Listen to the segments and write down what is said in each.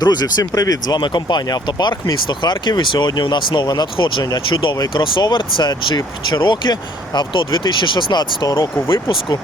Друзі, всім привіт! З вами компанія Автопарк, місто Харків. І сьогодні у нас нове надходження. Чудовий кросовер. Це Jeep Cherokee, авто 2016 року випуску.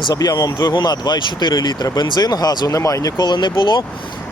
З об'ємом двигуна 2,4 літри бензин, газу немає ніколи не було.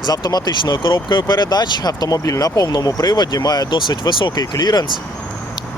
З автоматичною коробкою передач автомобіль на повному приводі має досить високий кліренс,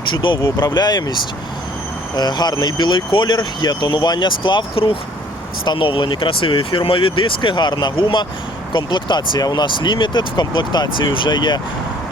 чудову управляємість, е, гарний білий колір, є тонування скла в круг, встановлені красиві фірмові диски, гарна гума. Комплектація у нас Limited, в комплектації вже є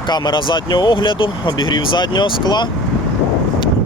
камера заднього огляду, обігрів заднього скла.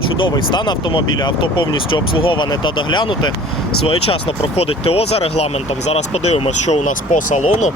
Чудовий стан автомобіля, авто повністю обслуговане та доглянуте. Своєчасно проходить ТО за регламентом. Зараз подивимося, що у нас по салону.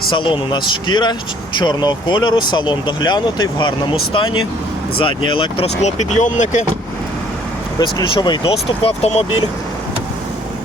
Салон у нас шкіра чорного кольору, салон доглянутий в гарному стані. Задні електросклопідйомники, безключовий доступ в автомобіль.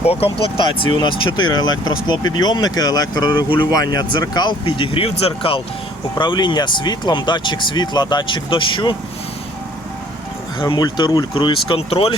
По комплектації у нас 4 електросклопідйомники, електрорегулювання дзеркал, підігрів дзеркал, управління світлом, датчик світла, датчик дощу, мультируль, круїз-контроль,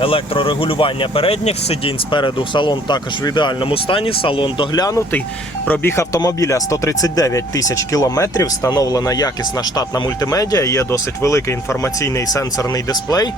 електрорегулювання передніх сидінь спереду салон також в ідеальному стані. Салон доглянутий. Пробіг автомобіля 139 тисяч кілометрів. Встановлена якісна штатна мультимедіа. Є досить великий інформаційний сенсорний дисплей.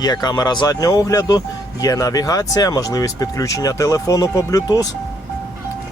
Є камера заднього огляду, є навігація, можливість підключення телефону по Bluetooth.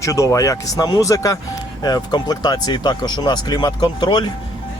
Чудова якісна музика. Е, В комплектації також у нас клімат-контроль,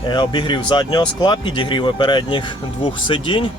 е, обігрів заднього скла, підігріви передніх двох сидінь.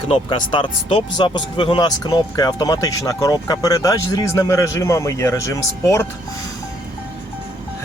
Кнопка старт-стоп, запуск двигуна з кнопки, автоматична коробка передач з різними режимами, є режим спорт,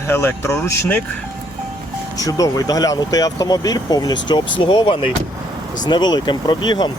електроручник. Чудовий доглянутий автомобіль, повністю обслугований з невеликим пробігом.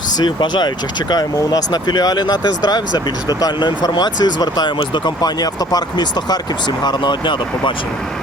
Всіх бажаючих чекаємо у нас на філіалі на тест-драйв. За більш детальною інформацією звертаємось до компанії Автопарк місто Харків. Всім гарного дня, до побачення.